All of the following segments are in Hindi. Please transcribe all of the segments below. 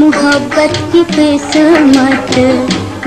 मोहब्बत की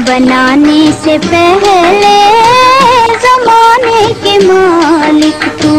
बनाने से पहले जमाने के मालिक तू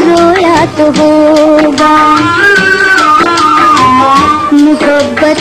रोया तो होगा। मोहब्बत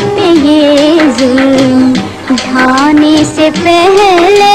ढाने से पहले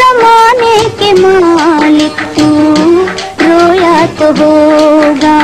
जमाने के मालिक तू, रोया तो होगा।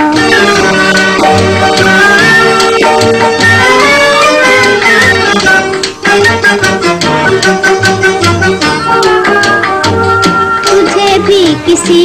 तुझे भी किसी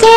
से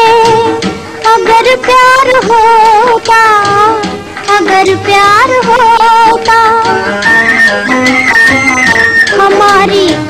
अगर प्यार होता, अगर प्यार होता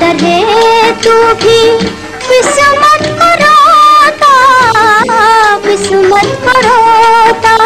तरह तू भी किस्मत को किस्मत को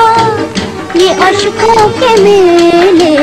ये अशकों के मेले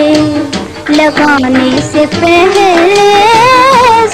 लगाने से पहले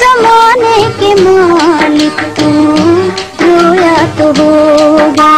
जमाने के मालिक तू रोया तो होगा।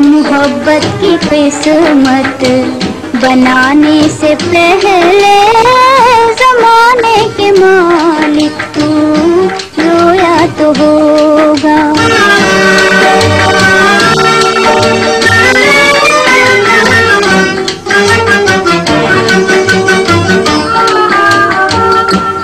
मोहब्बत की किस्मत बनाने से पहले जमाने के मालिक तू, रोया तो होगा।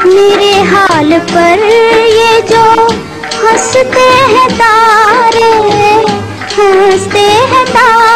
मेरे हाल पर ये जो हँसते हैं तारे, हँसते हैं तारे।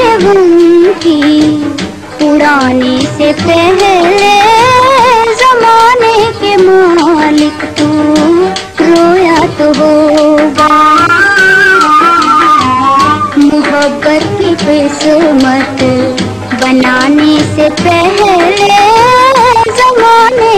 हँसी की उड़ाने से पहले जमाने के मालिक तू, रोया तो होगा। मोहब्बत की किस्मत बनाने से पहले जमाने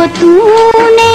को तूने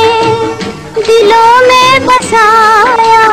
दिलों में बसाया,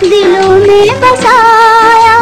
दिलों में बसाया।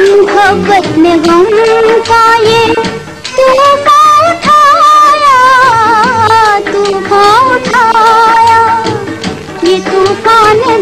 मोहब्बत ने गम का ये तूफ़ान उठाया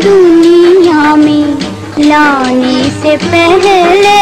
दुनिया में लाने से पहले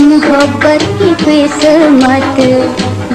मोहब्बत की किस्मत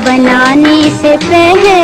बनाने से पहले